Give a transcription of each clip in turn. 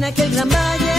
en aquel gran valle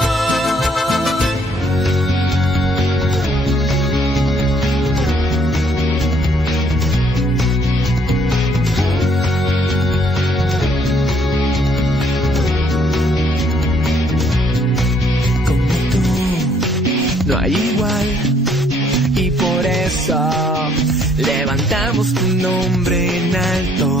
Tu nombre en alto,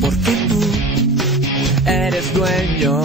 porque tú eres dueño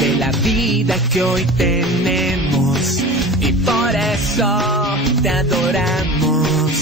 de la vida que hoy tenemos. Y por eso te adoramos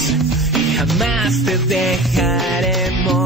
y jamás te dejaremos.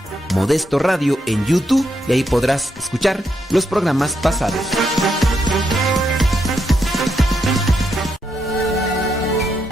Modesto Radio en YouTube y ahí podrás escuchar los programas pasados.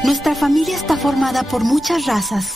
Nuestra familia está formada por muchas razas,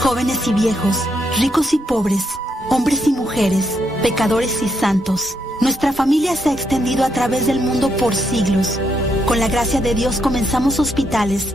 jóvenes y viejos, ricos y pobres, hombres y mujeres, pecadores y santos. Nuestra familia se ha extendido a través del mundo por siglos. Con la gracia de Dios comenzamos hospitales,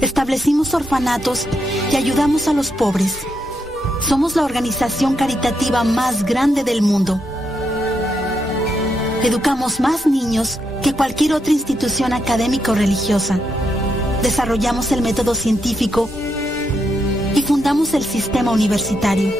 establecimos orfanatos y ayudamos a los pobres. Somos la organización caritativa más grande del mundo. Educamos más niños que cualquier otra institución académica o religiosa. Desarrollamos el método científico y fundamos el sistema universitario.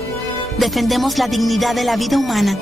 Defendemos la dignidad de la vida humana,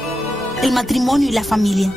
el matrimonio y la familia.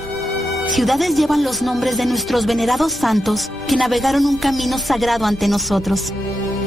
Ciudades llevan los nombres de nuestros venerados santos que navegaron un camino sagrado ante nosotros.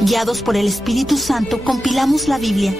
Guiados por el Espíritu Santo, compilamos la Biblia.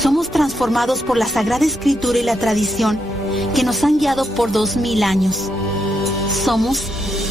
Somos transformados por la Sagrada Escritura y la tradición que nos han guiado por dos mil años. Somos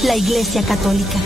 la Iglesia Católica.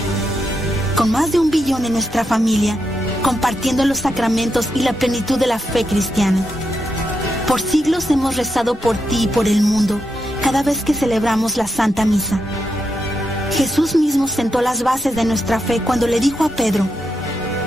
Con más de un billón en nuestra familia, compartiendo los sacramentos y la plenitud de la fe cristiana. Por siglos hemos rezado por ti y por el mundo cada vez que celebramos la Santa Misa. Jesús mismo sentó las bases de nuestra fe cuando le dijo a Pedro,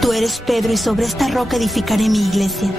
Tú eres Pedro y sobre esta roca edificaré mi iglesia.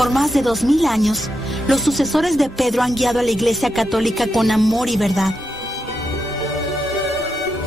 Por más de dos mil años, los sucesores de Pedro han guiado a la iglesia católica con amor y verdad.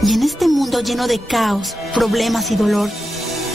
Y en este mundo lleno de caos, problemas y dolor,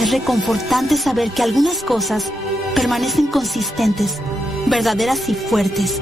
es reconfortante saber que algunas cosas permanecen consistentes, verdaderas y fuertes.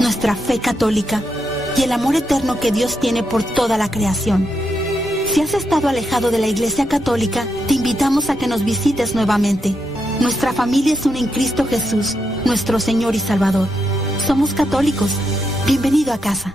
Nuestra fe católica y el amor eterno que Dios tiene por toda la creación. Si has estado alejado de la Iglesia Católica, te invitamos a que nos visites nuevamente. Nuestra familia es una en Cristo Jesús, nuestro Señor y Salvador. Somos católicos. Bienvenido a casa.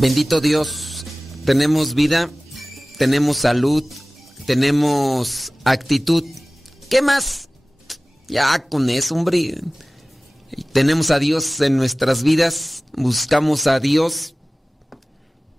Bendito Dios, tenemos vida, tenemos salud, tenemos actitud. ¿Qué más? Ya con eso, hombre. Tenemos a Dios en nuestras vidas, buscamos a Dios.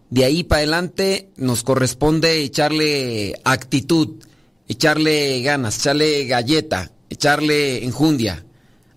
De ahí para adelante nos corresponde echarle actitud, echarle ganas, echarle galleta, echarle enjundia.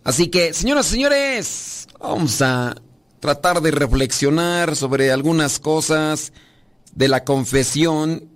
Así que, señoras y señores, vamos a tratar de reflexionar sobre algunas cosas de la confesión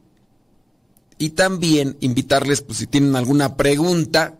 y también invitarles, pues si tienen alguna pregunta,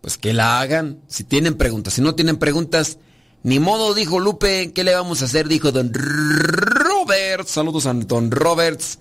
pues que la hagan. Si tienen preguntas, si no tienen preguntas, ni modo, dijo Lupe, ¿qué le vamos a hacer? Dijo don Roberts. Saludos a don Roberts.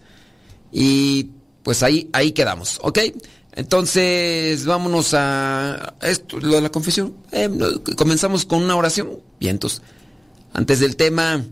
Y pues ahí, ahí quedamos, ¿ok? Entonces, vámonos a esto, lo de la confesión. Eh, comenzamos con una oración. Vientos. Antes del tema,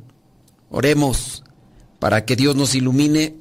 oremos para que Dios nos ilumine,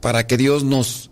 para que Dios nos,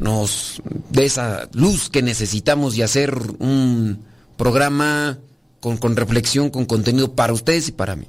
nos dé esa luz que necesitamos y hacer un programa con, con reflexión, con contenido para ustedes y para mí.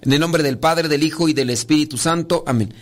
En el nombre del Padre, del Hijo y del Espíritu Santo. Amén.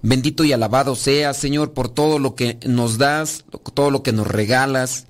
Bendito y alabado sea, Señor, por todo lo que nos das, todo lo que nos regalas,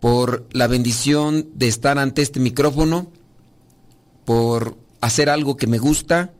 por la bendición de estar ante este micrófono, por hacer algo que me gusta,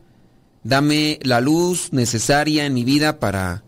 dame la luz necesaria en mi vida para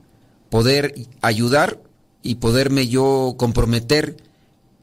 poder ayudar y poderme yo comprometer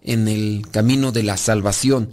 en el camino de la salvación.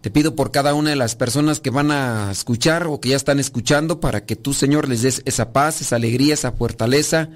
Te pido por cada una de las personas que van a escuchar o que ya están escuchando para que tú, Señor, les des esa paz, esa alegría, esa fortaleza,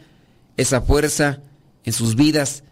esa fuerza en sus vidas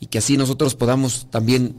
y que así nosotros podamos también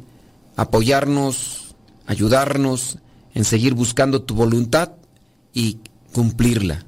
apoyarnos, ayudarnos, en seguir buscando tu voluntad y cumplirla.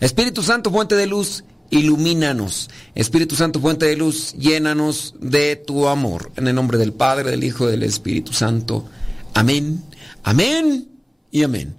Espíritu Santo, fuente de luz, ilumínanos. Espíritu Santo, fuente de luz, llénanos de tu amor. En el nombre del Padre, del Hijo del Espíritu Santo. Amén, amén y amén.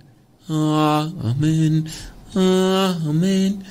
Ah, amén, ah, amén,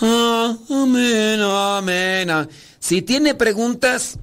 ah, amén, amén. Ah. Si tiene preguntas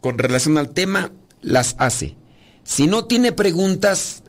con relación al tema, las hace. Si no tiene preguntas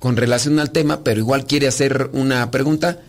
con relación al tema, pero igual quiere hacer una pregunta,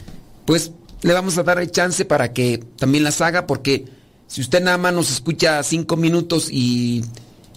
pues le vamos a dar el chance para que también las haga, porque si usted nada más nos escucha cinco minutos y,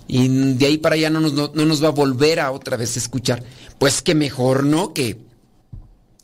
de ahí para allá no nos, no, nos, va a volver a otra vez escuchar, pues que mejor, ¿no? Que,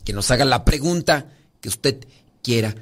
que nos haga la pregunta que usted quiera.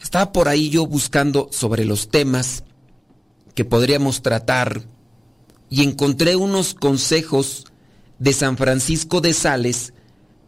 Estaba por ahí yo buscando sobre los temas que podríamos tratar y encontré unos consejos de San Francisco de Sales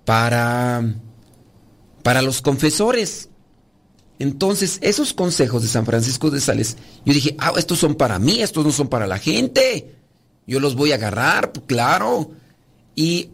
para, para los confesores. Entonces, esos consejos de San Francisco de Sales, yo dije, ah, estos son para mí, estos no son para la gente. Yo los voy a agarrar, pues, claro. Y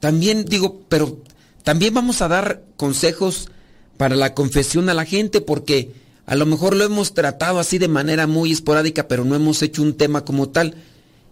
también digo, pero también vamos a dar consejos para la confesión a la gente, porque a lo mejor lo hemos tratado así de manera muy esporádica, pero no hemos hecho un tema como tal.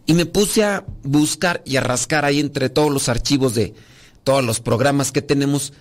Y me puse a buscar y a rascar ahí entre todos los archivos de todos los programas que tenemos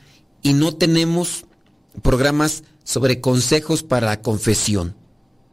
y no tenemos programas sobre consejos para la confesión.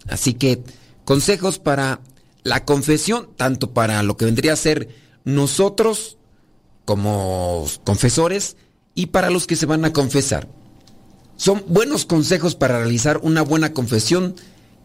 Así que consejos para la confesión, tanto para lo que vendría a ser nosotros como confesores y para los que se van a confesar. Son buenos consejos para realizar una buena confesión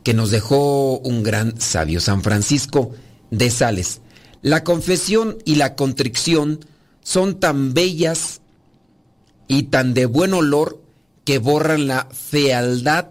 que nos dejó un gran sabio, San Francisco de Sales. La confesión y la contrición son tan bellas y tan de buen olor que borran la fealdad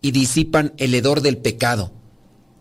y disipan el hedor del pecado.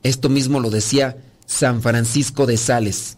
Esto mismo lo decía San Francisco de Sales.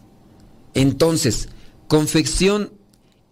Entonces, confección,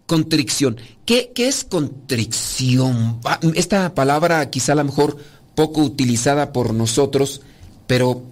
contrición. ¿Qué, ¿Qué, es contrición? Esta palabra quizá a lo mejor poco utilizada por nosotros, pero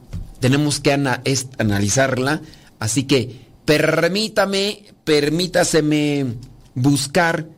tenemos que analizarla. Así que permítame, permítaseme buscar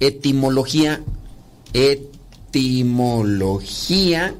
etimología etimología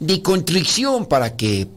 de contrición para que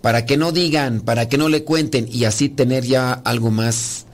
para que no digan, para que no le cuenten y así tener ya algo más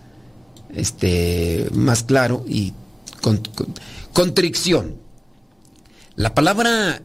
este más claro y contrición. La palabra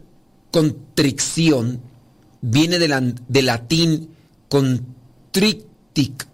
contrición viene de, de latín contritic,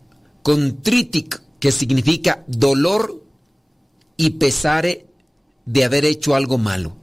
contritic, que significa dolor y pesare de haber hecho algo malo.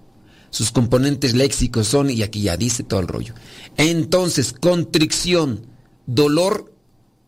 Sus componentes léxicos son, y aquí ya dice todo el rollo. Entonces, contrición, dolor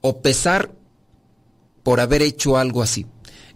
o pesar por haber hecho algo así.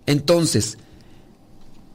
Entonces,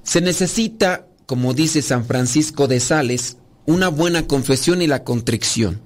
se necesita, como dice San Francisco de Sales, una buena confesión y la contrición.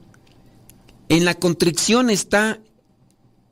En la contrición está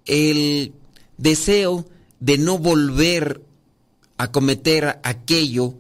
el deseo de no volver a cometer aquello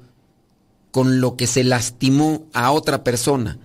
con lo que se lastimó a otra persona,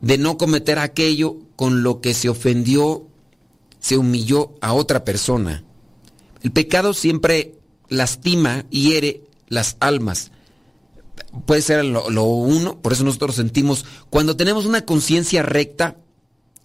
de no cometer aquello con lo que se ofendió, se humilló a otra persona. El pecado siempre lastima y hiere las almas. Puede ser lo, uno, por eso nosotros sentimos, cuando tenemos una conciencia recta,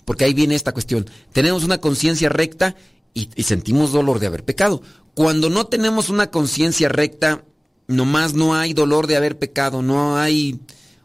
porque ahí viene esta cuestión, tenemos una conciencia recta y, y sentimos dolor de haber pecado. Cuando no tenemos una conciencia recta, nomás no hay dolor de haber pecado, no hay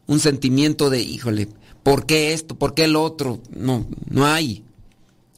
un sentimiento de, híjole, ¿por qué esto? ¿Por qué el otro? No, no hay.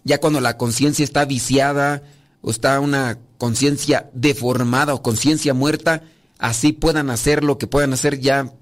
Ya cuando la conciencia está viciada o está una conciencia deformada o conciencia muerta, así puedan hacer lo que puedan hacer, ya,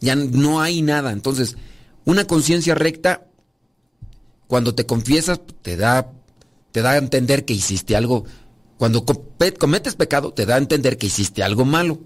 ya no hay nada. Entonces, una conciencia recta, cuando te confiesas, te da, te da a entender que hiciste algo cuando cometes pecado, te da a entender que hiciste algo malo.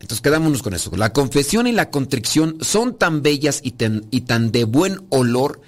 Entonces quedámonos con eso. La confesión y la contrición son tan bellas y, y tan de buen olor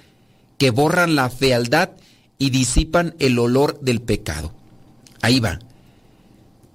que borran la fealdad y disipan el olor del pecado. Ahí va.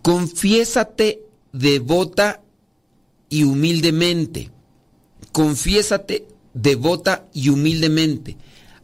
Confiésate devota y humildemente. Confiésate devota y humildemente.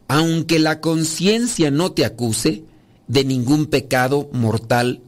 Aunque la conciencia no te acuse, de ningún pecado mortal.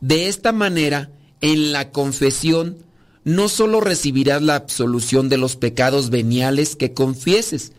De esta manera en la confesión no solo recibirás la absolución de los pecados veniales que confieses,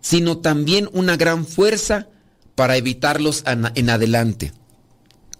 sino también una gran fuerza para evitarlos en adelante.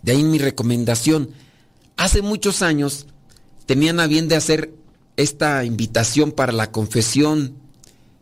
De ahí mi recomendación. Hace muchos años tenían a bien de hacer esta invitación para la confesión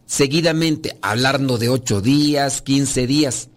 seguidamente, hablando de ocho días, quince días.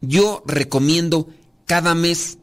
Yo recomiendo cada mes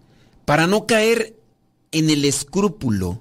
para no caer en el escrúpulo,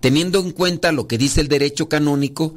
teniendo en cuenta lo que dice el derecho canónico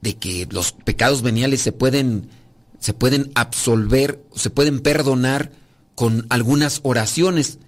de que los pecados veniales se pueden, se pueden absolver, se pueden perdonar con algunas oraciones.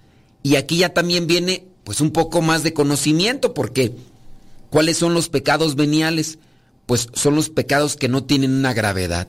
Y aquí ya también viene pues un poco más de conocimiento, porque ¿cuáles son los pecados veniales? Pues son los pecados que no tienen una gravedad.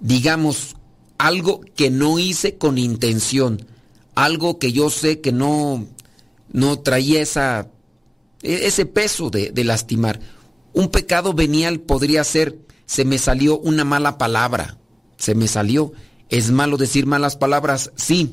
Digamos, algo que no hice con intención, algo que yo sé que no, no traía esa, e, ese peso de, de lastimar. Un pecado venial podría ser, se me salió una mala palabra, se me salió. ¿Es malo decir malas palabras? Sí.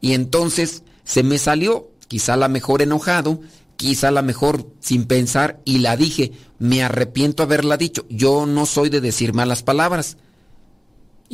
Y entonces se me salió, quizá la mejor enojado, quizá la mejor sin pensar y la dije. Me arrepiento haberla dicho. Yo no soy de decir malas palabras.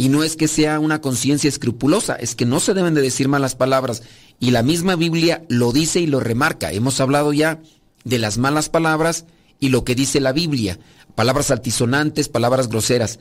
Y no es que sea una conciencia escrupulosa, es que no se deben de decir malas palabras. Y la misma Biblia lo dice y lo remarca. Hemos hablado ya de las malas palabras y lo que dice la Biblia. Palabras altisonantes, palabras groseras.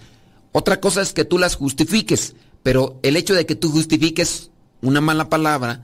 Otra cosa es que tú las justifiques, pero el hecho de que tú justifiques una mala palabra,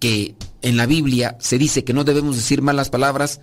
que en la Biblia se dice que no debemos decir malas palabras,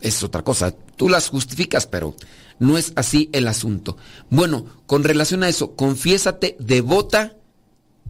es otra cosa. Tú las justificas, pero no es así el asunto. Bueno, con relación a eso, confiésate devota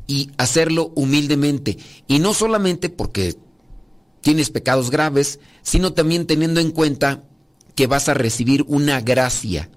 y hacerlo humildemente. Y no solamente porque tienes pecados graves, sino también teniendo en cuenta que vas a recibir una gracia.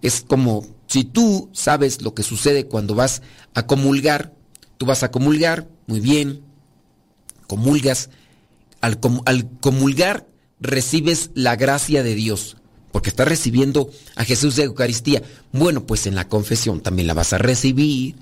Es como si tú sabes lo que sucede cuando vas a comulgar, tú vas a comulgar, muy bien, comulgas, al, al comulgar recibes la gracia de Dios, porque estás recibiendo a Jesús de Eucaristía. Bueno, pues en la confesión también la vas a recibir.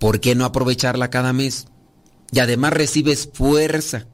¿Por qué no aprovecharla cada mes? Y además recibes fuerza.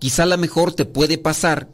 Quizá a lo mejor te puede pasar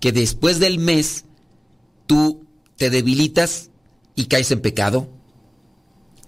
que después del mes tú te debilitas y caes en pecado.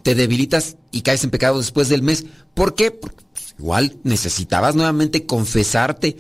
Te debilitas y caes en pecado después del mes. ¿Por qué? Porque igual necesitabas nuevamente confesarte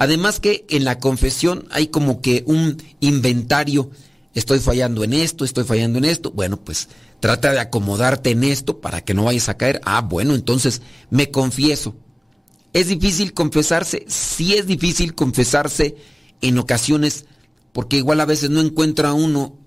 Además que en la confesión hay como que un inventario. Estoy fallando en esto, estoy fallando en esto. Bueno, pues trata de acomodarte en esto para que no vayas a caer. Ah, bueno, entonces me confieso. ¿Es difícil confesarse? Sí es difícil confesarse en ocasiones porque igual a veces no encuentra uno,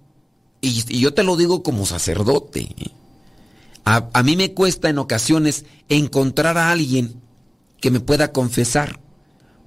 y, yo te lo digo como sacerdote, ¿eh? a, a mí me cuesta en ocasiones encontrar a alguien que me pueda confesar,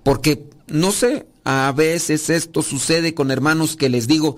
porque no sé, a veces esto sucede con hermanos que les digo,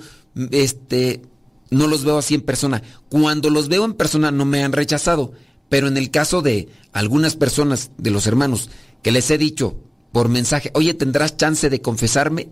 este, no los veo así en persona. Cuando los veo en persona no me han rechazado, pero en el caso de algunas personas, de los hermanos, que les he dicho por mensaje, oye, ¿tendrás chance de confesarme?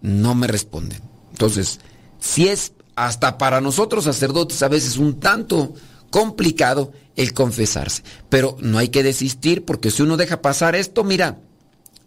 No me responden. Entonces, si es hasta para nosotros sacerdotes a veces un tanto complicado el confesarse, pero no hay que desistir porque si uno deja pasar esto, mira,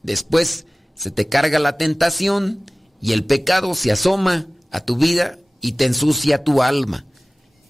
después se te carga la tentación y el pecado se asoma a tu vida y te ensucia tu alma.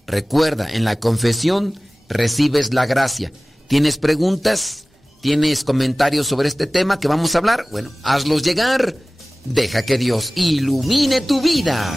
Recuerda, en la confesión recibes la gracia. ¿Tienes preguntas? ¿Tienes comentarios sobre este tema que vamos a hablar? Bueno, hazlos llegar. Deja que Dios ilumine tu vida.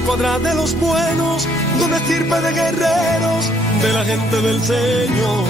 Cuadra de los buenos, de una estirpe de guerreros, de la gente del Señor.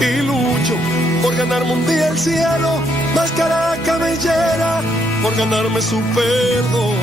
y lucho por ganarme un día el cielo, máscara cabellera, por ganarme su perdón.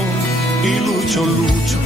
Y lucho, lucho,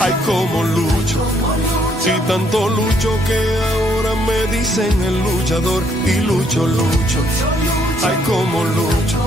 ay como lucho, y tanto lucho que ahora me dicen el luchador. Y lucho, lucho, ay como lucho,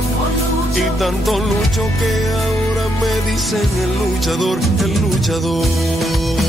y tanto lucho que ahora me dicen el luchador, el luchador.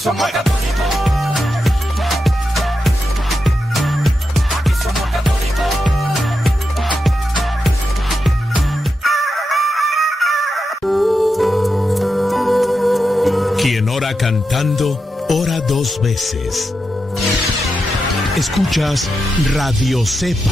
somos ora cantando, ora dos veces. Escuchas Radio Cepa.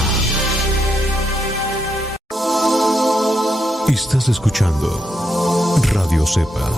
Estás escuchando Radio Cepa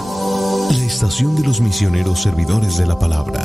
la estación de los misioneros servidores de la palabra.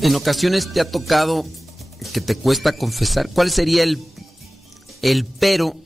En ocasiones te ha tocado que te cuesta confesar. ¿Cuál sería el, el pero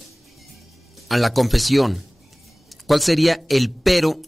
a la confesión? ¿Cuál sería el pero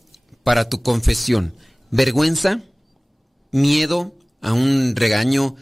para tu confesión? ¿Vergüenza? ¿Miedo a un regaño?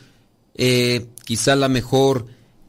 eh, quizá a lo mejor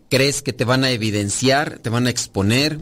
crees que te van a evidenciar, te van a exponer.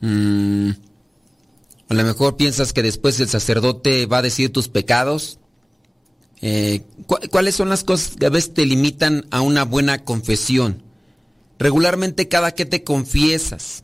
Mm, a lo mejor piensas que después el sacerdote va a decir tus pecados. Eh, ¿Cuáles son las cosas que a veces te limitan a una buena confesión? Regularmente cada que te confiesas.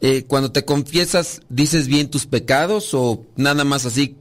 Eh, cuando te confiesas, ¿dices bien tus pecados o nada más así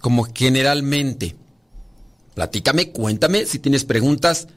como generalmente? Platícame, cuéntame si tienes preguntas.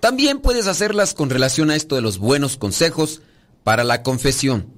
También puedes hacerlas con relación a esto de los buenos consejos para la confesión.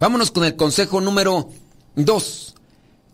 Vámonos con el consejo número 2.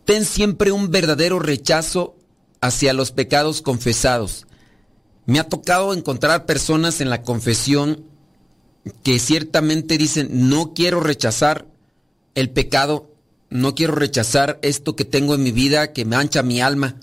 Ten siempre un verdadero rechazo hacia los pecados confesados. Me ha tocado encontrar personas en la confesión que ciertamente dicen, no quiero rechazar el pecado, no quiero rechazar esto que tengo en mi vida que me mancha mi alma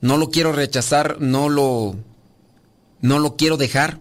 no lo quiero rechazar, no lo, no lo quiero dejar.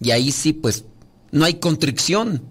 Y ahí sí, pues, no hay contrición.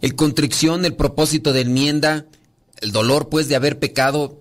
El contrición, el propósito de enmienda, el dolor, pues, de haber pecado,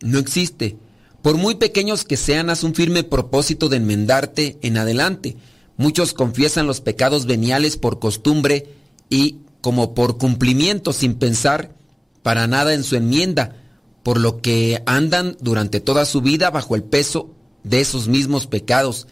no existe. Por muy pequeños que sean, haz un firme propósito de enmendarte en adelante. Muchos confiesan los pecados veniales por costumbre y como por cumplimiento sin pensar para nada en su enmienda por lo que andan durante toda su vida bajo el peso de esos mismos pecados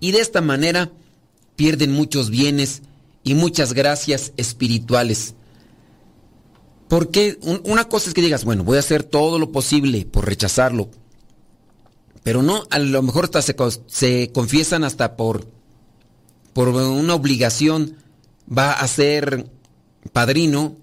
y de esta manera pierden muchos bienes y muchas gracias espirituales. Porque una cosa es que digas, bueno, voy a hacer todo lo posible por rechazarlo, pero no, a lo mejor hasta se, se confiesan hasta por, por una obligación, va a ser padrino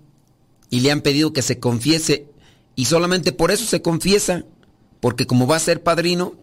y le han pedido que se confiese. Y solamente por eso se confiesa, porque como va a ser padrino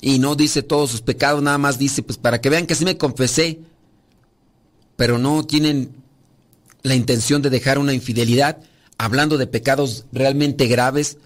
y no dice todos sus pecados, nada más dice, pues para que vean que sí me confesé, pero no tienen la intención de dejar una infidelidad, hablando de pecados realmente graves,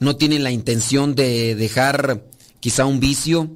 no tienen la intención de dejar quizá un vicio,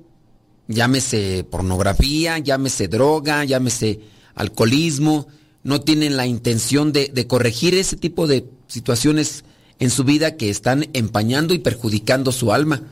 llámese pornografía, llámese droga, llámese alcoholismo, no tienen la intención de, corregir ese tipo de situaciones en su vida que están empañando y perjudicando su alma.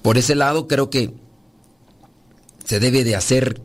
por ese lado creo que se debe de hacer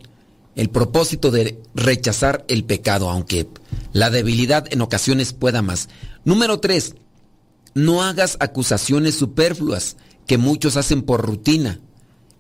el propósito de rechazar el pecado, aunque la debilidad en ocasiones pueda más. Número 3. No hagas acusaciones superfluas que muchos hacen por rutina.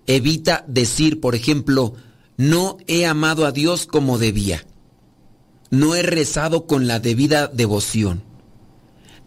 Evita decir, por ejemplo, no he amado a Dios como debía. No he rezado con la debida devoción.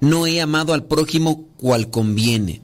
No he amado al prójimo cual conviene.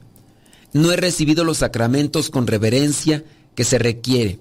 No he recibido los sacramentos con reverencia que se requiere.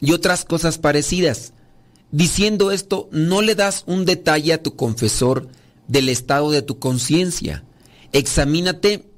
Y otras cosas parecidas. Diciendo esto, no le das un detalle a tu confesor del estado de tu conciencia. Examínate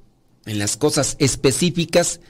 en las cosas específicas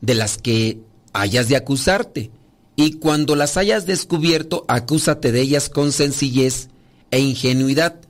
de las que hayas de acusarte y cuando las hayas descubierto, acúsate de ellas con sencillez e ingenuidad.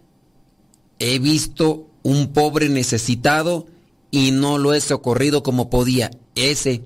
He visto un pobre necesitado y no lo he socorrido como podía. Ese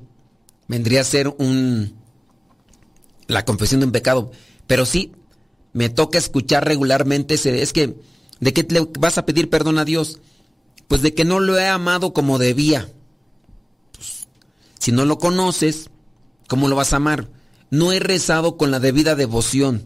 vendría a ser un la confesión de un pecado. Pero sí, me toca escuchar regularmente ese, es que, ¿de qué le vas a pedir perdón a Dios? Pues de que no lo he amado como debía. Pues, si no lo conoces, ¿cómo lo vas a amar? No he rezado con la debida devoción.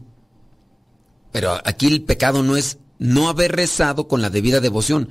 Pero aquí el pecado no es no haber rezado con la debida devoción.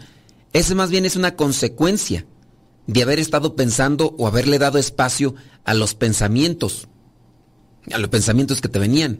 Ese más bien es una consecuencia de haber estado pensando o haberle dado espacio a los pensamientos, a los pensamientos que te venían.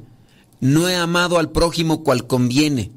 No he amado al prójimo cual conviene.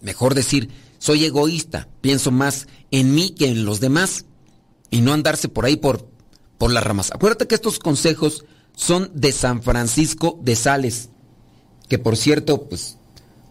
Mejor decir, soy egoísta, pienso más en mí que en los demás y no andarse por ahí por, por las ramas. Acuérdate que estos consejos son de San Francisco de Sales, que por cierto, pues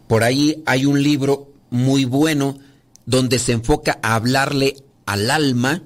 por ahí hay un libro muy bueno donde se enfoca a hablarle al alma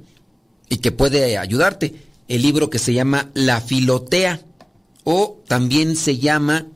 y que puede ayudarte. El libro que se llama La Filotea o también se llama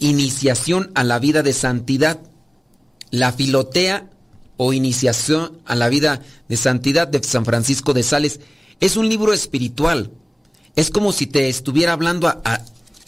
Iniciación a la vida de santidad. La Filotea o Iniciación a la vida de santidad de San Francisco de Sales es un libro espiritual. Es como si te estuviera hablando a,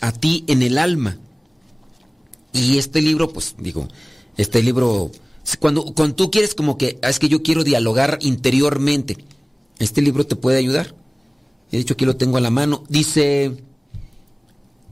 a ti en el alma. Y este libro, pues digo, este libro, cuando, cuando tú quieres como que, ah, es que yo quiero dialogar interiormente, este libro te puede ayudar. De hecho, aquí lo tengo a la mano. Dice,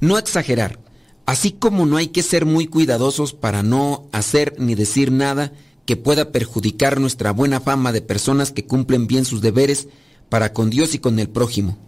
no exagerar. Así como no hay que ser muy cuidadosos para no hacer ni decir nada que pueda perjudicar nuestra buena fama de personas que cumplen bien sus deberes para con Dios y con el prójimo.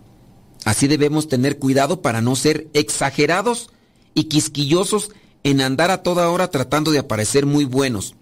Así debemos tener cuidado para no ser exagerados y quisquillosos en andar a toda hora tratando de aparecer muy buenos.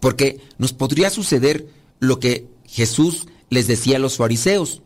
Porque nos podría suceder lo que Jesús les decía a los fariseos.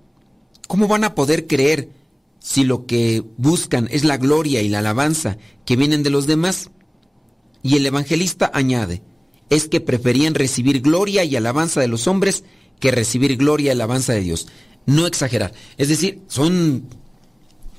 ¿Cómo van a poder creer si lo que buscan es la gloria y la alabanza que vienen de los demás? Y el evangelista añade, es que preferían recibir gloria y alabanza de los hombres que recibir gloria y alabanza de Dios. No exagerar. Es decir, son,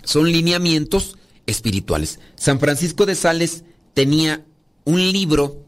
son lineamientos espirituales. San Francisco de Sales tenía un libro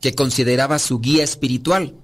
que consideraba su guía espiritual.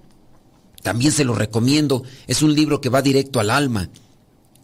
También se lo recomiendo. Es un libro que va directo al alma.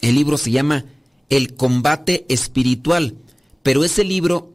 El libro se llama El combate espiritual. Pero ese libro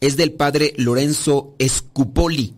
es del padre Lorenzo Scupoli.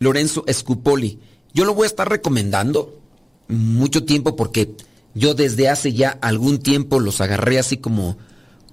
Lorenzo Scupoli. Yo lo voy a estar recomendando mucho tiempo porque yo desde hace ya algún tiempo los agarré así como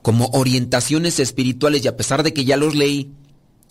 como orientaciones espirituales y a pesar de que ya los leí,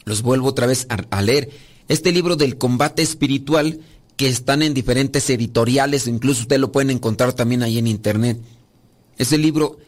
los vuelvo otra vez a, leer. Este libro del combate espiritual que están en diferentes editoriales, incluso usted lo pueden encontrar también ahí en internet. Ese libro,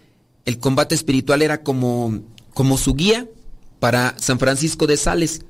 el combate espiritual era como, como su guía para San Francisco de Sales.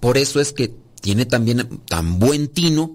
Por eso es que tiene también tan buen tino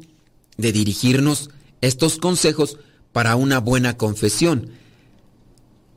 de dirigirnos estos consejos para una buena confesión.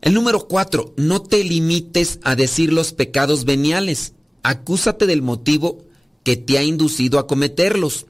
El número cuatro, no te limites a decir los pecados veniales. Acúsate del motivo que te ha inducido a cometerlos.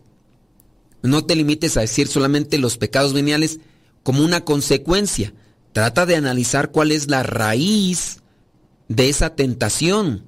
No te limites a decir solamente los pecados veniales como una consecuencia. Trata de analizar cuál es la raíz de esa tentación.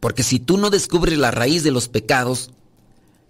Porque si tú no descubres la raíz de los pecados,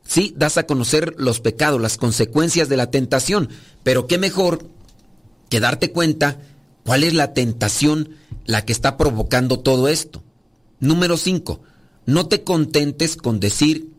sí, das a conocer los pecados, las consecuencias de la tentación. Pero qué mejor que darte cuenta ¿Cuál es la tentación la que está provocando todo esto? Número 5. No te contentes con decir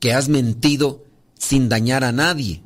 que has mentido sin dañar a nadie.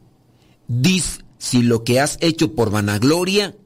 Dis si lo que has hecho por vanagloria,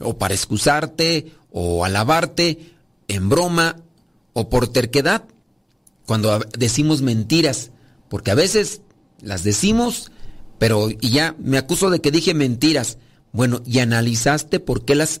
o para excusarte, o alabarte, en broma, o por terquedad. Cuando decimos mentiras, porque a veces las decimos, pero y ya me acuso de que dije mentiras. Bueno, ¿y analizaste por qué las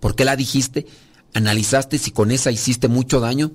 ¿Por qué la dijiste? ¿Analizaste si con esa hiciste mucho daño?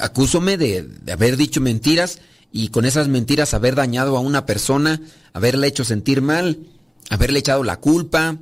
Acúsome de, haber dicho mentiras y con esas mentiras haber dañado a una persona, haberla hecho sentir mal, haberle echado la culpa,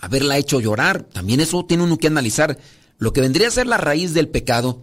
haberla hecho llorar. También eso tiene uno que analizar. Lo que vendría a ser la raíz del pecado,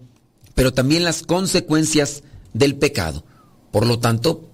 pero también las consecuencias del pecado. Por lo tanto,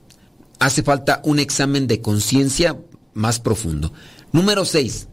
hace falta un examen de conciencia más profundo. Número 6.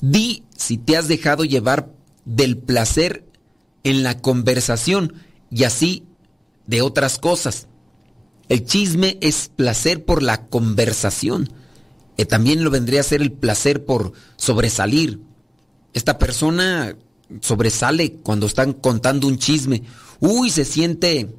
Di si te has dejado llevar del placer en la conversación y así de otras cosas. El chisme es placer por la conversación. Y también lo vendría a ser el placer por sobresalir. Esta persona sobresale cuando están contando un chisme. Uy, se siente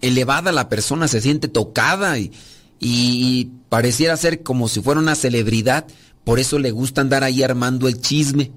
elevada la persona, se siente tocada y, y pareciera ser como si fuera una celebridad. Por eso le gusta andar ahí armando el chisme.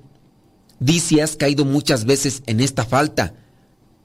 Dice, has caído muchas veces en esta falta,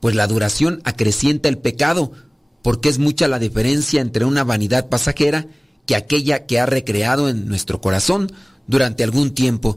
pues la duración acrecienta el pecado, porque es mucha la diferencia entre una vanidad pasajera que aquella que ha recreado en nuestro corazón durante algún tiempo.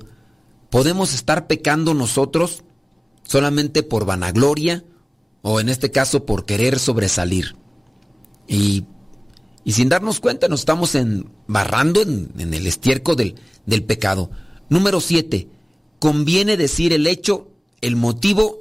Podemos estar pecando nosotros solamente por vanagloria o en este caso por querer sobresalir. Y, y sin darnos cuenta nos estamos embarrando en, en el estiércol del, del pecado. Número 7 conviene decir el hecho, el motivo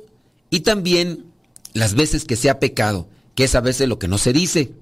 y también las veces que se ha pecado, que es a veces lo que no se dice.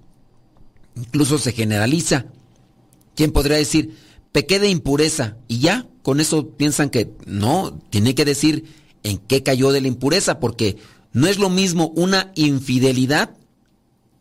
Incluso se generaliza. ¿Quién podría decir, pequé de impureza? Y ya, con eso piensan que no, tiene que decir en qué cayó de la impureza, porque no es lo mismo una infidelidad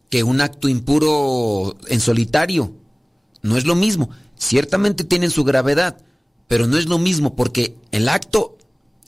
que un acto impuro en solitario. No es lo mismo. Ciertamente tienen su gravedad, pero no es lo mismo porque el acto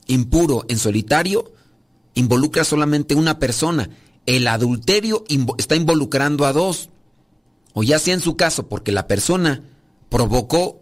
impuro en solitario involucra solamente una persona. El adulterio está involucrando a dos. O ya sea en su caso porque la persona provocó,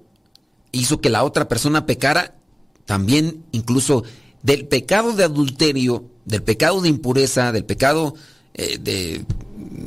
hizo que la otra persona pecara, también incluso del pecado de adulterio, del pecado de impureza, del pecado eh, de,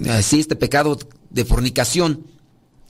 así este pecado de fornicación,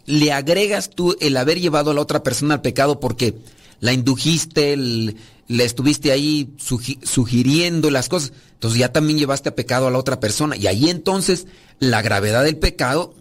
le agregas tú el haber llevado a la otra persona al pecado porque la indujiste, le estuviste ahí sugiriendo las cosas, entonces ya también llevaste a pecado a la otra persona. Y ahí entonces la gravedad del pecado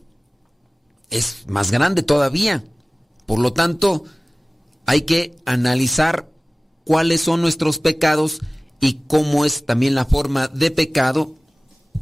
es más grande todavía. Por lo tanto, hay que analizar cuáles son nuestros pecados y cómo es también la forma de pecado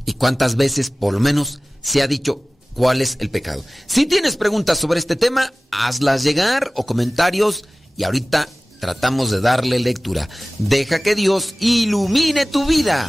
y cuántas veces por lo menos se ha dicho cuál es el pecado. Si tienes preguntas sobre este tema, hazlas llegar o comentarios y ahorita tratamos de darle lectura. Deja que Dios ilumine tu vida.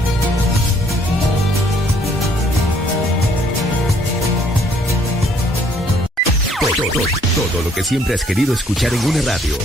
Todo, todo, lo que siempre has querido escuchar en una radio.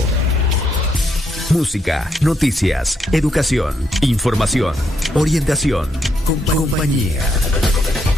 Música, noticias, educación, información, orientación, compa- compañía.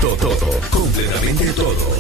Todo, todo, completamente todo.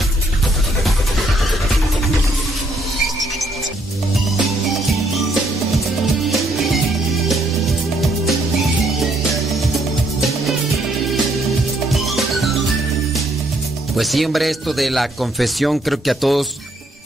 Pues siempre esto de la confesión creo que a todos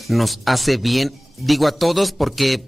nos hace bien. Digo a todos porque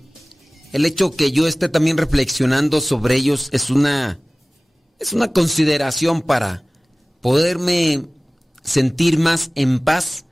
el hecho que yo esté también reflexionando sobre ellos es una es una consideración para poderme sentir más en paz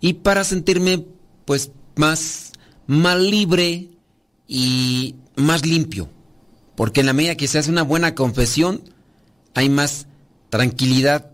y para sentirme pues más más libre y más limpio. Porque en la medida que se hace una buena confesión hay más tranquilidad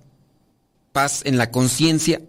paz en la conciencia,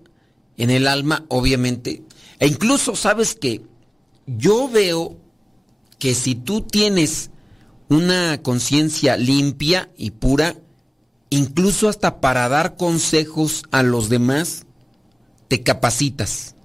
en el alma, obviamente. E incluso, sabes que yo veo que si tú tienes una conciencia limpia y pura, incluso hasta para dar consejos a los demás, te capacitas.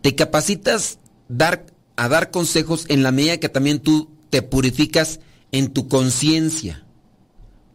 Te capacitas dar, a dar consejos en la medida que también tú te purificas en tu conciencia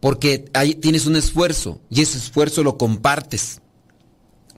porque ahí tienes un esfuerzo y ese esfuerzo lo compartes.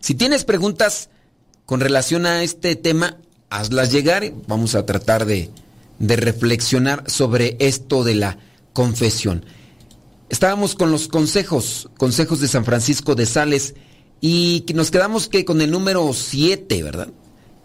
Si tienes preguntas con relación a este tema, hazlas llegar vamos a tratar de, de reflexionar sobre esto de la confesión. Estábamos con los consejos, consejos de San Francisco de Sales y nos quedamos que con el número 7, ¿verdad?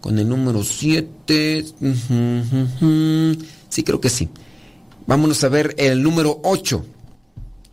Con el número 7. Sí, creo que sí. Vámonos a ver el número 8.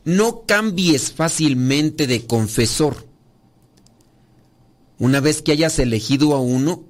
No cambies fácilmente de confesor. Una vez que hayas elegido a uno,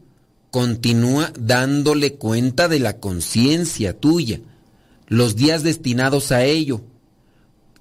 continúa dándole cuenta de la conciencia tuya, los días destinados a ello.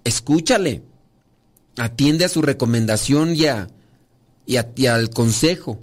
Escúchale, atiende a su recomendación y, a- y al consejo,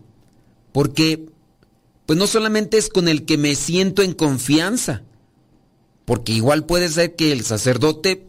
porque pues no solamente es con el que me siento en confianza, porque igual puede ser que el sacerdote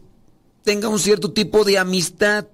tenga un cierto tipo de amistad,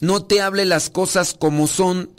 no te hable las cosas como son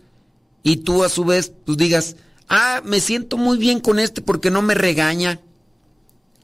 y tú a su vez pues digas, ah, me siento muy bien con este porque no me regaña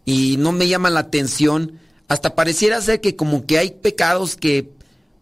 y no me llama la atención. Hasta pareciera ser que como que hay pecados que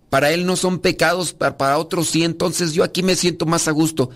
para él no son pecados, para, para otros sí, entonces yo aquí me siento más a gusto.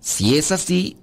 Si es así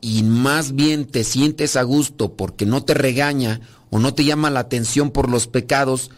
y más bien te sientes a gusto porque no te regaña o no te llama la atención por los pecados,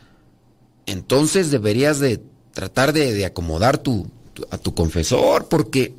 entonces deberías de tratar de, de acomodar tu, a tu confesor, porque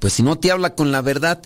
pues si no te habla con la verdad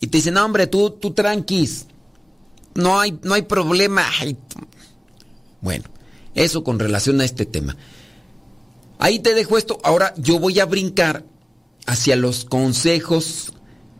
y te dice, no hombre, tú, tú tranquis, no hay, no hay problema. Bueno, eso con relación a este tema. Ahí te dejo esto, ahora yo voy a brincar hacia los consejos,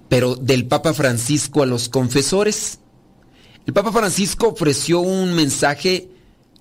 pero del Papa Francisco a los confesores. El Papa Francisco ofreció un mensaje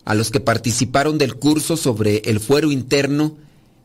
a los que participaron del curso sobre el fuero interno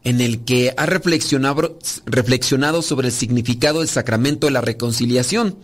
en el que ha reflexionado, sobre el significado del sacramento de la reconciliación.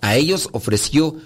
A ellos ofreció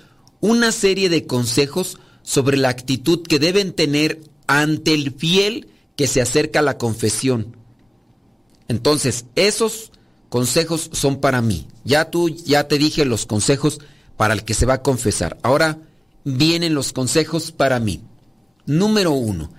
una serie de consejos sobre la actitud que deben tener ante el fiel que se acerca a la confesión. Entonces, esos consejos son para mí. Ya tú, ya te dije los consejos para el que se va a confesar. Ahora vienen los consejos para mí. Número uno,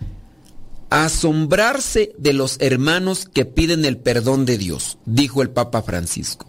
asombrarse de los hermanos que piden el perdón de Dios, dijo el Papa Francisco.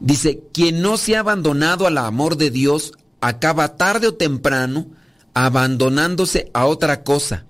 Dice, quien no se ha abandonado al amor de Dios acaba tarde o temprano abandonándose a otra cosa,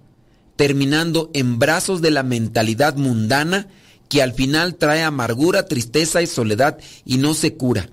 terminando en brazos de la mentalidad mundana que al final trae amargura, tristeza y soledad y no se cura.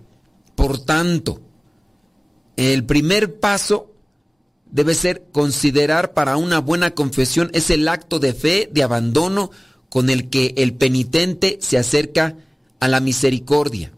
Por tanto, el primer paso debe ser considerar para una buena confesión es el acto de fe, de abandono con el que el penitente se acerca a la misericordia.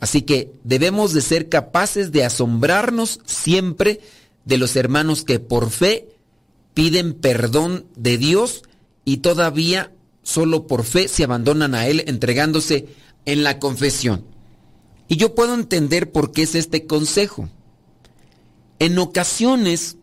Así que debemos de ser capaces de asombrarnos siempre de los hermanos que por fe piden perdón de Dios y todavía solo por fe se abandonan a Él entregándose en la confesión. Y yo puedo entender por qué es este consejo. En ocasiones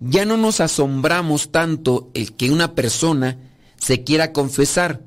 ya no nos asombramos tanto el que una persona se quiera confesar.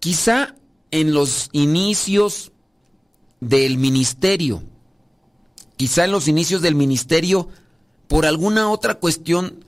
Quizá en los inicios del ministerio. Quizá en los inicios del ministerio, por alguna otra cuestión,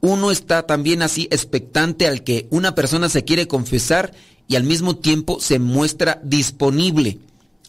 uno está también así expectante al que una persona se quiere confesar y al mismo tiempo se muestra disponible.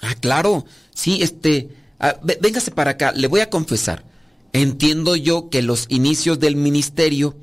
Ah, claro, sí, este, ah, vé- véngase para acá, le voy a confesar. Entiendo yo que los inicios del ministerio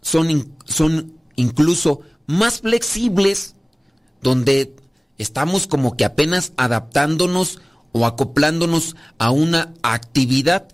son, son incluso más flexibles, donde estamos como que apenas adaptándonos o acoplándonos a una actividad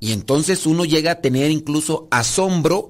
y entonces uno llega a tener incluso asombro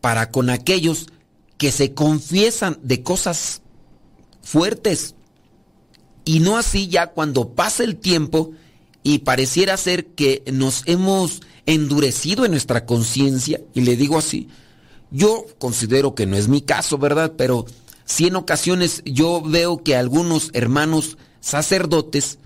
para con aquellos que se confiesan de cosas fuertes. Y no así ya cuando pasa el tiempo y pareciera ser que nos hemos endurecido en nuestra conciencia, y le digo así, yo considero que no es mi caso, ¿verdad? Pero sí en ocasiones yo veo que algunos hermanos sacerdotes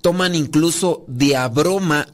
toman incluso de a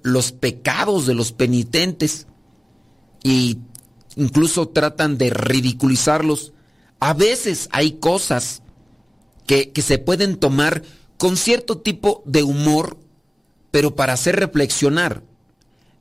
los pecados de los penitentes y incluso tratan de ridiculizarlos. A veces hay cosas que, que se pueden tomar con cierto tipo de humor, pero para hacer reflexionar.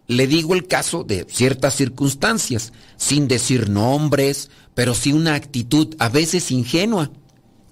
Le digo el caso de ciertas circunstancias, sin decir nombres, pero sí una actitud a veces ingenua,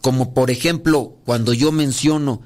como por ejemplo cuando yo menciono,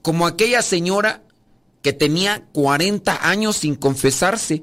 como aquella señora que tenía 40 años sin confesarse,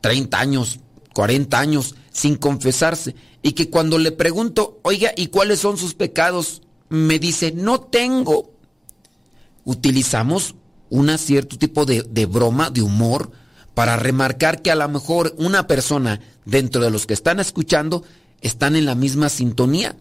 30 años, 40 años sin confesarse, y que cuando le pregunto, oiga, ¿y cuáles son sus pecados? Me dice, no tengo. Utilizamos un cierto tipo de, de broma, de humor, para remarcar que a lo mejor una persona dentro de los que están escuchando están en la misma sintonía.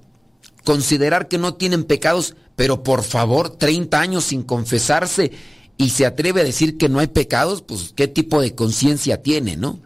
Considerar que no tienen pecados, pero por favor, 30 años sin confesarse y se atreve a decir que no hay pecados, pues qué tipo de conciencia tiene, ¿no?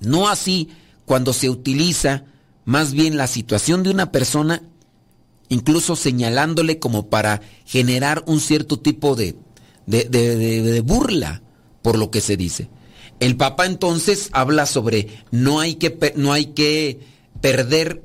No así cuando se utiliza más bien la situación de una persona, incluso señalándole como para generar un cierto tipo de, de, burla por lo que se dice. El Papa entonces habla sobre no hay que, no hay que perder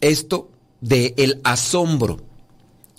esto de el asombro.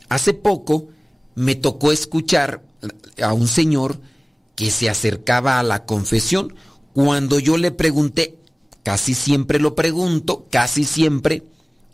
Hace poco me tocó escuchar a un señor que se acercaba a la confesión. Cuando yo le pregunté, casi siempre lo pregunto, casi siempre,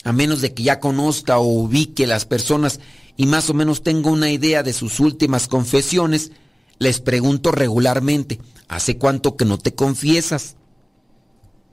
a menos de que ya conozca o ubique las personas y más o menos tengo una idea de sus últimas confesiones, les pregunto regularmente, ¿hace cuánto que no te confiesas?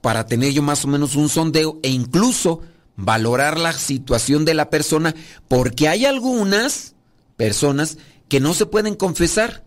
Para tener yo más o menos un sondeo e incluso valorar la situación de la persona, porque hay algunas personas que no se pueden confesar,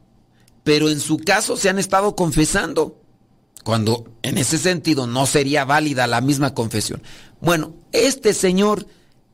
pero en su caso se han estado confesando, cuando en ese sentido no sería válida la misma confesión. Bueno, este señor,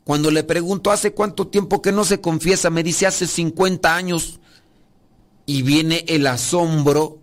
cuando le pregunto hace cuánto tiempo que no se confiesa, me dice hace 50 años, y viene el asombro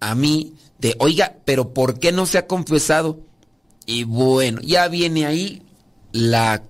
a mí de, oiga, pero ¿por qué no se ha confesado? Y bueno, ya viene ahí la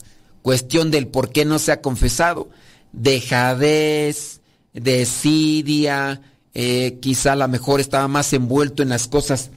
cuestión del por qué no se ha confesado. Dejadez, desidia, eh, quizá a lo mejor estaba más envuelto en las cosas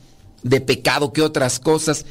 de pecado que otras cosas.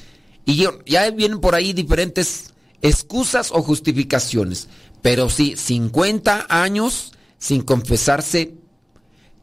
Y ya vienen por ahí diferentes excusas o justificaciones. Pero sí, 50 años sin confesarse.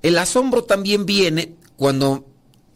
El asombro también viene cuando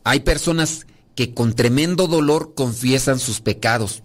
hay personas que con tremendo dolor confiesan sus pecados.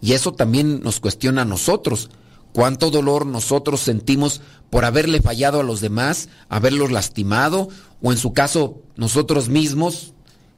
Y eso también nos cuestiona a nosotros. ¿Cuánto dolor nosotros sentimos por haberle fallado a los demás, haberlos lastimado, o en su caso nosotros mismos,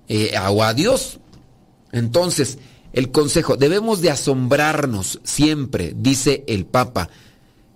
eh, o a Dios? Entonces, el consejo, debemos de asombrarnos siempre, dice el Papa.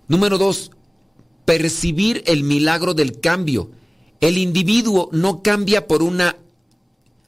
Número dos, percibir el milagro del cambio. El individuo no cambia por una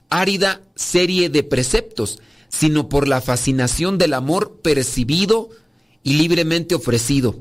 árida serie de preceptos, sino por la fascinación del amor percibido y libremente ofrecido.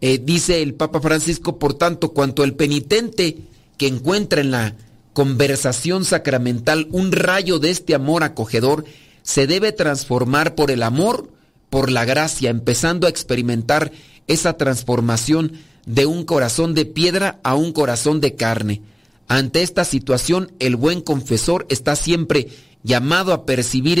Eh, dice el Papa Francisco, por tanto, cuanto el penitente que encuentra en la conversación sacramental un rayo de este amor acogedor, se debe transformar por el amor, por la gracia, empezando a experimentar esa transformación de un corazón de piedra a un corazón de carne. Ante esta situación, el buen confesor está siempre llamado a percibir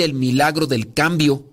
el milagro del cambio,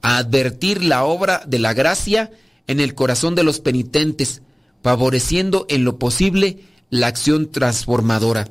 a advertir la obra de la gracia en el corazón de los penitentes, favoreciendo en lo posible la acción transformadora.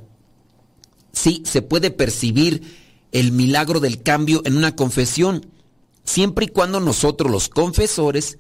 Sí, se puede percibir el milagro del cambio en una confesión, siempre y cuando nosotros los confesores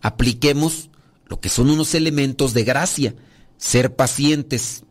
apliquemos lo que son unos elementos de gracia, ser pacientes,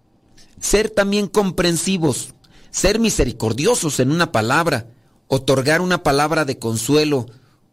ser también comprensivos, ser misericordiosos en una palabra, otorgar una palabra de consuelo,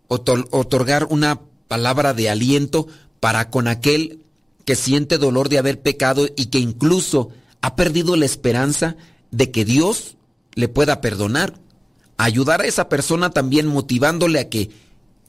otorgar una palabra de aliento para con aquel que siente dolor de haber pecado y que incluso ha perdido la esperanza de que Dios le pueda perdonar. Ayudar a esa persona también motivándole a que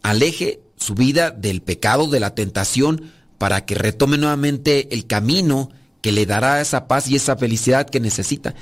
aleje su vida del pecado, de la tentación, para que retome nuevamente el camino que le dará esa paz y esa felicidad que necesita.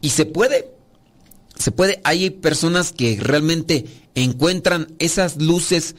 Y se puede, se puede, hay personas que realmente encuentran esas luces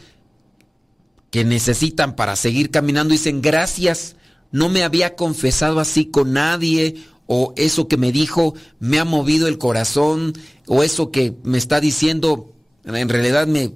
que necesitan para seguir caminando y dicen, gracias, no me había confesado así con nadie, o eso que me dijo me ha movido el corazón, o eso que me está diciendo en realidad me,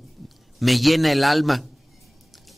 me llena el alma.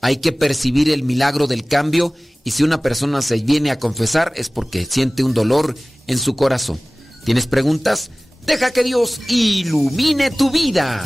Hay que percibir el milagro del cambio y si una persona se viene a confesar es porque siente un dolor en su corazón. ¿Tienes preguntas? Deja que Dios ilumine tu vida.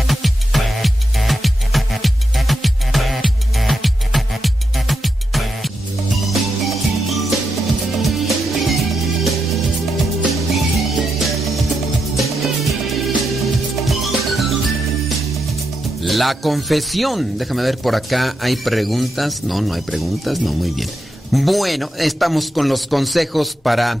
Confesión. Déjame ver por acá. ¿Hay preguntas? No, no hay preguntas. No, muy bien. Bueno, estamos con los consejos para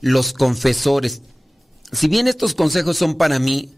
los confesores. Si bien estos consejos son para mí,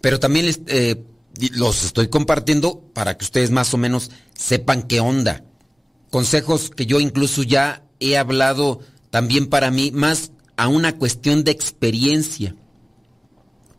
pero también eh, los estoy compartiendo para que ustedes más o menos sepan qué onda. Consejos que yo incluso ya he hablado también para mí, más a una cuestión de experiencia.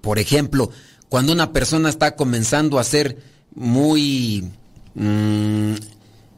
Por ejemplo, cuando una persona está comenzando a ser muy, mm,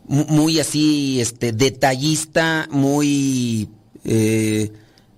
muy así, este, detallista, muy, eh,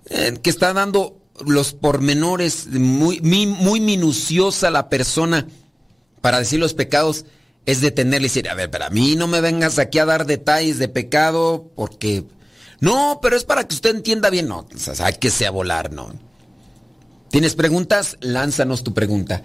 eh, que está dando los pormenores, muy, muy minuciosa la persona para decir los pecados, es detenerle y decir, a ver, pero a mí no me vengas aquí a dar detalles de pecado porque... No, pero es para que usted entienda bien, no, hay que sea volar, no. ¿Tienes preguntas? Lánzanos tu pregunta.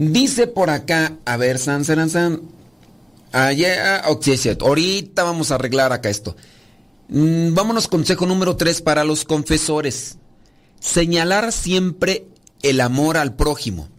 Dice por acá, a ver, San, San, San. Allá, oh, ahorita vamos a arreglar acá esto. Mm, vámonos, consejo número 3 para los confesores. Señalar siempre el amor al prójimo.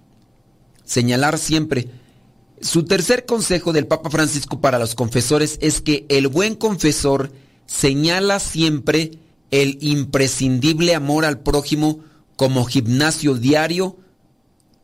Señalar siempre. Su tercer consejo del Papa Francisco para los confesores es que el buen confesor señala siempre el imprescindible amor al prójimo como gimnasio diario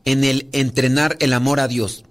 en el entrenar el amor a Dios.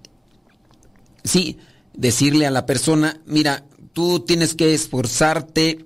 Sí, decirle a la persona, mira, tú tienes que esforzarte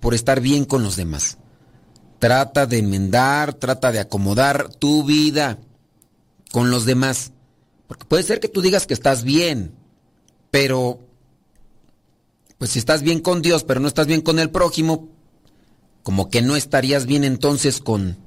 por estar bien con los demás. Trata de enmendar, trata de acomodar tu vida con los demás. Porque puede ser que tú digas que estás bien, pero pues si estás bien con Dios, pero no estás bien con el prójimo, como que no estarías bien entonces con,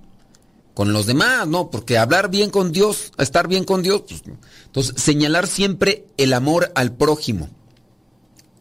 con los demás, ¿no? Porque hablar bien con Dios, estar bien con Dios, pues, entonces señalar siempre el amor al prójimo.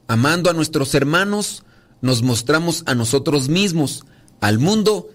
Amando a nuestros hermanos, nos mostramos a nosotros mismos, al mundo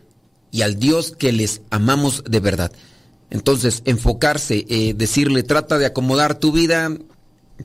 y al Dios que les amamos de verdad. Entonces, enfocarse, eh, decirle, trata de acomodar tu vida,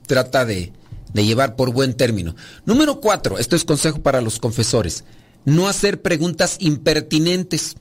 trata de, de llevar por buen término. Número cuatro, esto es consejo para los confesores. no hacer preguntas impertinentes,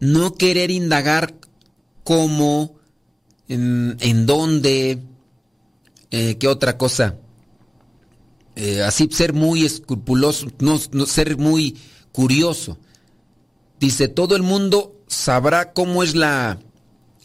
no querer indagar cómo, en, dónde, eh, qué otra cosa. Eh, así ser muy escrupuloso, no, no ser muy curioso. Dice, todo el mundo sabrá cómo es la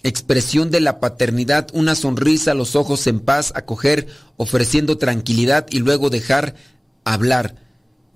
expresión de la paternidad, una sonrisa, los ojos en paz, acoger, ofreciendo tranquilidad y luego dejar hablar.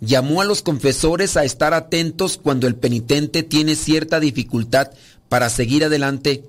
Llamó a los confesores a estar atentos cuando el penitente tiene cierta dificultad para seguir adelante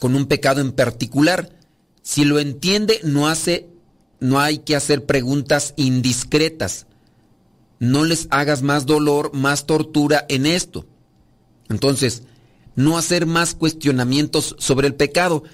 con un pecado en particular. Si lo entiende, no hace no hay que hacer preguntas indiscretas. No les hagas más dolor, más tortura en esto. Entonces, no hacer más cuestionamientos sobre el pecado.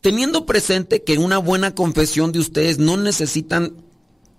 Teniendo presente que una buena confesión de ustedes no necesitan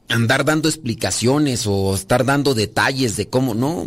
andar dando explicaciones o estar dando detalles de cómo, no.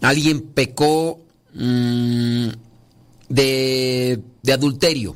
Alguien pecó mm, de, de adulterio.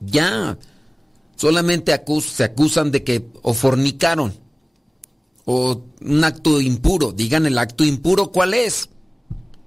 Ya solamente se acusan de que o fornicaron o un acto impuro. Digan el acto impuro cuál es.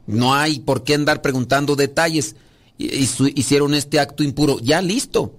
No hay por qué andar preguntando detalles. Hicieron este acto impuro. Ya listo.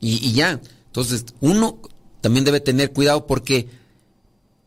Y, y ya. Entonces, uno también debe tener cuidado porque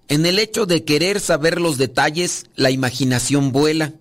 en el hecho de querer saber los detalles, la imaginación vuela.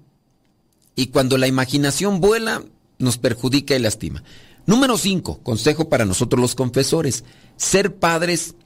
Y cuando la imaginación vuela, nos perjudica y lastima. Número 5, consejo para nosotros los confesores, ser padres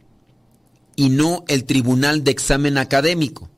y no el tribunal de examen académico.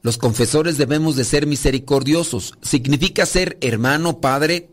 Los confesores debemos de ser misericordiosos. Significa ser hermano, padre.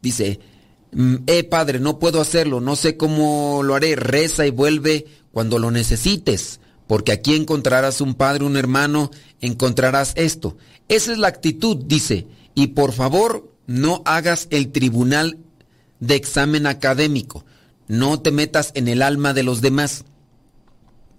Dice, eh padre, no puedo hacerlo, no sé cómo lo haré. Reza y vuelve cuando lo necesites, porque aquí encontrarás un padre, un hermano, encontrarás esto. Esa es la actitud, dice. Y por favor, no hagas el tribunal de examen académico. No te metas en el alma de los demás.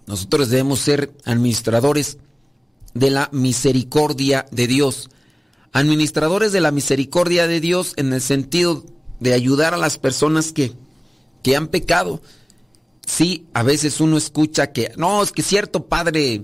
Nosotros debemos ser administradores de la misericordia de Dios. Administradores de la misericordia de Dios en el sentido de ayudar a las personas que, que han pecado. Sí, a veces uno escucha que, no, es que cierto padre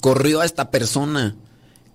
corrió a esta persona.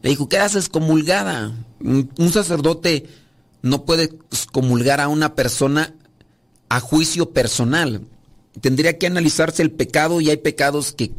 Le dijo, ¿qué haces comulgada? Un sacerdote no puede comulgar a una persona a juicio personal. Tendría que analizarse el pecado y hay pecados que,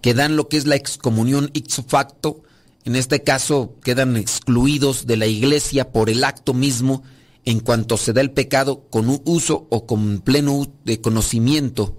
que dan lo que es la excomunión ipso facto. En este caso quedan excluidos de la iglesia por el acto mismo en cuanto se da el pecado con un uso o con pleno de conocimiento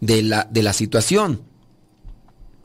de la, de la situación.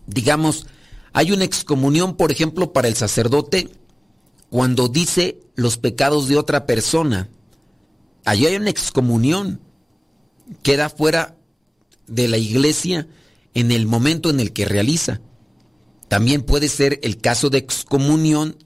Digamos, hay una excomunión, por ejemplo, para el sacerdote cuando dice los pecados de otra persona. Allí hay una excomunión. Queda fuera de la iglesia en el momento en el que realiza. También puede ser el caso de excomunión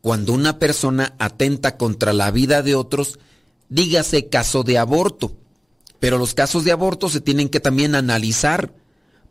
cuando una persona atenta contra la vida de otros, dígase caso de aborto. Pero los casos de aborto se tienen que también analizar,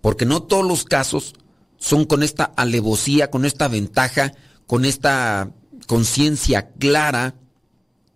porque no todos los casos son con esta alevosía, con esta ventaja, con esta conciencia clara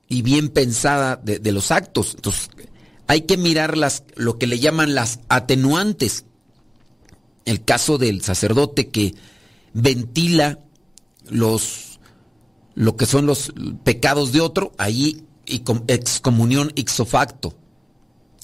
y bien pensada de, los actos. Entonces, hay que mirar las, lo que le llaman las atenuantes. El caso del sacerdote que ventila los lo que son los pecados de otro, ahí excomunión ixo facto.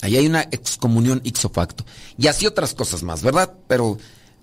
Ahí hay una excomunión ixo facto. Y así otras cosas más, ¿verdad? Pero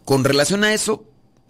con relación a eso,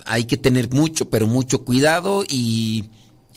hay que tener mucho, pero mucho cuidado y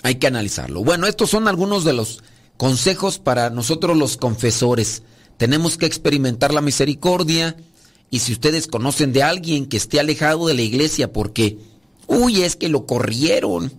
hay que analizarlo. Bueno, estos son algunos de los consejos para nosotros los confesores. Tenemos que experimentar la misericordia y si ustedes conocen de alguien que esté alejado de la iglesia porque, uy, es que lo corrieron.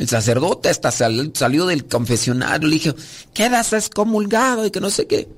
El sacerdote hasta salió del confesionario, le dijo, quedas excomulgado y que no sé qué.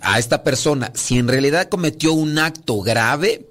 A esta persona, si en realidad cometió un acto grave,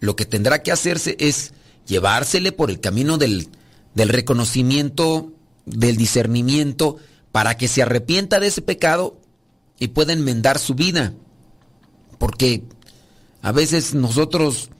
lo que tendrá que hacerse es llevársele por el camino del, del reconocimiento, del discernimiento, para que se arrepienta de ese pecado y pueda enmendar su vida. Porque a veces nosotros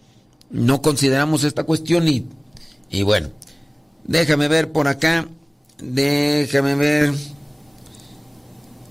no consideramos esta cuestión y, y bueno, déjame ver por acá, déjame ver.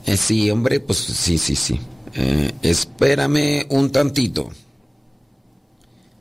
Eh, sí, hombre, pues sí, sí, sí. Eh, espérame un tantito.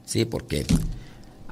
Sí, porque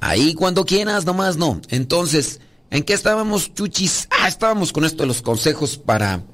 Ahí cuando quieras, nomás no. Entonces, ¿en qué estábamos, chuchis? Ah, estábamos con esto de los consejos para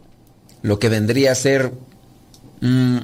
lo que vendría a ser mm,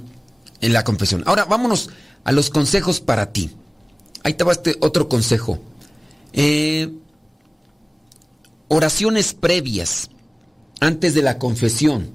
en la confesión. Ahora, vámonos a los consejos para ti. Ahí te va este otro consejo. Eh, oraciones previas antes de la confesión.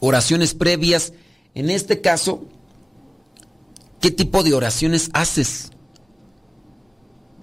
Oraciones previas. En este caso, ¿qué tipo de oraciones haces?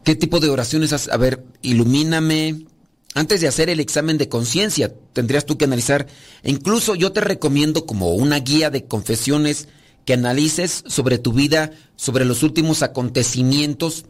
¿Qué tipo de oraciones haces? A ver, ilumíname. Antes de hacer el examen de conciencia, tendrías tú que analizar. E incluso yo te recomiendo como una guía de confesiones que analices sobre tu vida, sobre los últimos acontecimientos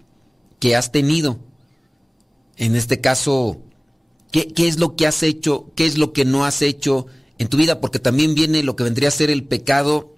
que has tenido. En este caso, ¿qué, ¿qué, es lo que has hecho? ¿Qué es lo que no has hecho en tu vida? Porque también viene lo que vendría a ser el pecado,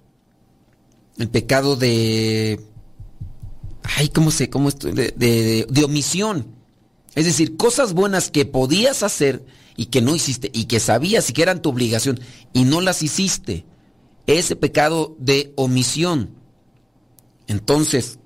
el pecado de... Ay, ¿cómo sé? ¿Cómo estoy? De, de, de omisión. Es decir, cosas buenas que podías hacer y que no hiciste y que sabías y que eran tu obligación y no las hiciste ese pecado de omisión. Entonces,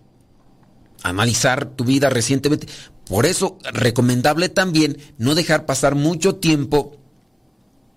analizar tu vida recientemente. Por eso, recomendable también no dejar pasar mucho tiempo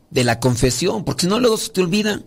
de la confesión, porque si no luego se te olvida.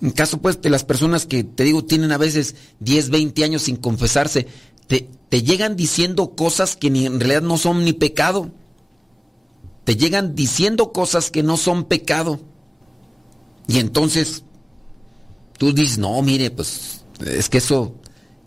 En caso pues de las personas que te digo tienen a veces 10, 20 años sin confesarse, te, te llegan diciendo cosas que ni, en realidad no son ni pecado. Te llegan diciendo cosas que no son pecado. Y entonces tú dices, no, mire, pues es que eso,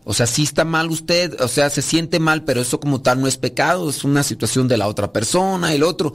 o sea, sí está mal usted, o sea, se siente mal, pero eso como tal no es pecado, es una situación de la otra persona, el otro.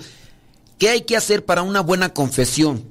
¿Qué hay que hacer para una buena confesión?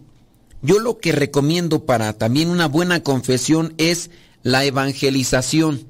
Yo lo que recomiendo para también una buena confesión es la evangelización.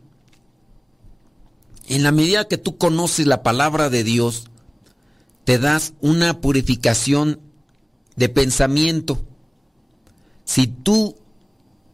En la medida que tú conoces la palabra de Dios, te das una purificación de pensamiento si tú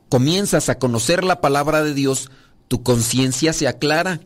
comienzas a conocer la palabra de Dios, tu conciencia se aclara.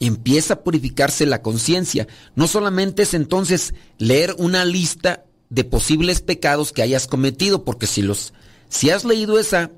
Empieza a purificarse la conciencia. No solamente es entonces leer una lista de posibles pecados que hayas cometido, porque si los si has leído esa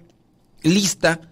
lista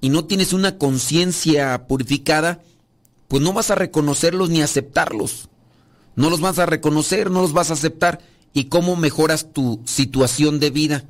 y no tienes una conciencia purificada, pues no vas a reconocerlos ni aceptarlos. No los vas a reconocer, no los vas a aceptar. ¿Y cómo mejoras tu situación de vida?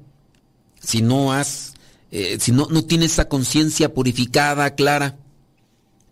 si no has, eh, si no, no tienes esa conciencia purificada, clara.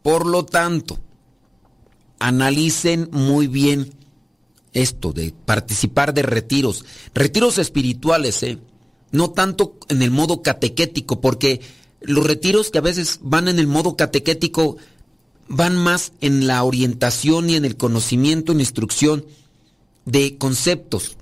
Por lo tanto, analicen muy bien esto de participar de retiros, retiros espirituales, ¿eh? no tanto en el modo catequético, porque los retiros que a veces van en el modo catequético van más en la orientación y en el conocimiento, en instrucción de conceptos.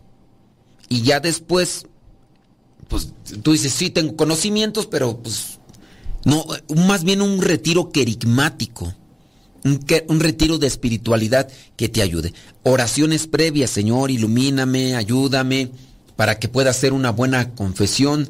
Y ya después pues tú dices, sí, tengo conocimientos, pero pues no, más bien un retiro querigmático, un, un, retiro de espiritualidad que te ayude. Oraciones previas, Señor, ilumíname, ayúdame, para que pueda hacer una buena confesión.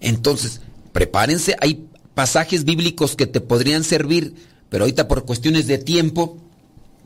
Entonces, prepárense, hay pasajes bíblicos que te podrían servir, pero ahorita por cuestiones de tiempo,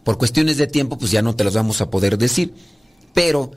por cuestiones de tiempo, pues ya no te los vamos a poder decir. Pero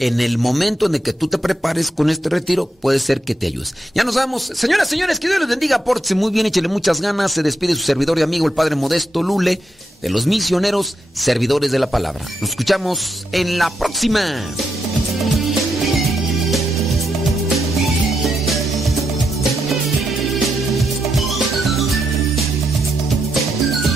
en el momento en el que tú te prepares con este retiro, puede ser que te ayudes. Ya nos vamos. Señoras, señores, que Dios les bendiga, pórtese muy bien, échele muchas ganas. Se despide su servidor y amigo, el Padre Modesto Lule, de los misioneros, servidores de la palabra. Nos escuchamos en la próxima.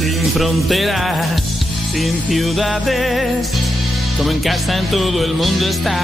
Sin fronteras, sin ciudades como en casa en todo el mundo está.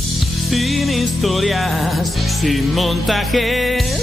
Sin historias, sin montajes,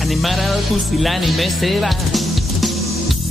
animar al pusilánime se va.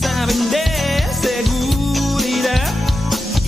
Saben de seguridad,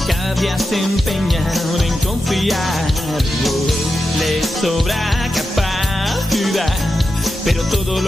cada día se empeñan en confiar. Les sobra capacidad, pero todo lo